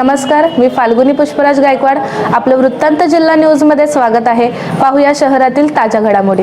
नमस्कार मी फाल्गुनी पुष्पराज गायकवाड. आपलं वृत्तांत जिल्हा न्यूजमध्ये स्वागत आहे. पाहूया शहरातील ताज्या घडामोडी.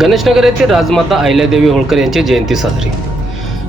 गणेशनगर येथील राजमाता अहिल्यादेवी होळकर यांची जयंती साजरी.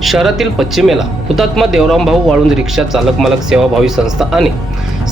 शहरातील पश्चिमेला हुतात्मा देवराम भाऊ वाळुंज रिक्षा चालक मालक सेवाभावी संस्था आणि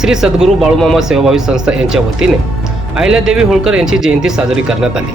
श्री सद्गुरू बाळूमामा सेवाभावी संस्था यांच्या वतीने अहिल्यादेवी होळकर यांची जयंती साजरी करण्यात आली.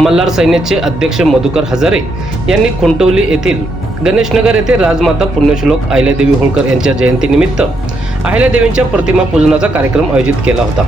मल्हार सैन्याचे अध्यक्ष मधुकर हजारे यांनी खुंटवली येथील गणेशनगर येथे राजमाता पुण्यश्लोक अहिल्यादेवी होळकर यांच्या जयंतीनिमित्त अहिल्यादेवींच्या प्रतिमा पूजनाचा कार्यक्रम आयोजित केला होता.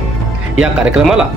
या कार्यक्रमाला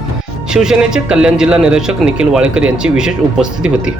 शिवसेनेचे कल्याण जिल्हा निरीक्षक निखिल वाळेकर यांची विशेष उपस्थिती होती.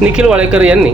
निखिल वाळेकर यांनी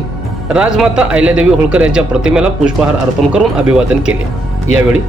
राजमाता अहिल्यादेवी होळकर यांच्या प्रतिमेला पुष्पहार अर्पण करून अभिवादन केले. यावेळी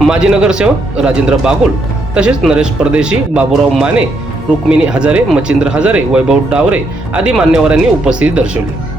माजी नगरसेवक राजेंद्र बागुल तसेच नरेश परदेशी बाबूराव माने रुक्मिणी हजारे मच्छिंद्र हजारे वैभव डावरे आदी मान्यवरांनी उपस्थिती दर्शवली.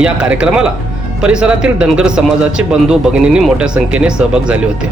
या कार्यक्रमाला परिसरातील धनगर समाजाचे बंधू भगिनींनी मोठ्या संख्येने सहभाग झाले होते.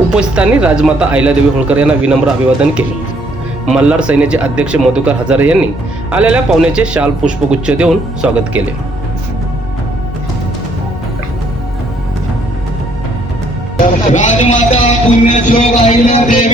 उपस्थितांनी राजमाता अहिल्यादेवी होळकर यांना विनम्र अभिवादन केले. मल्हार सैन्याचे अध्यक्ष मधुकर हजारे यांनी आलेल्या पाहुण्याचे शाल पुष्पगुच्छ देऊन स्वागत केले. राजमाता पुण्यश्लोक आईला देवी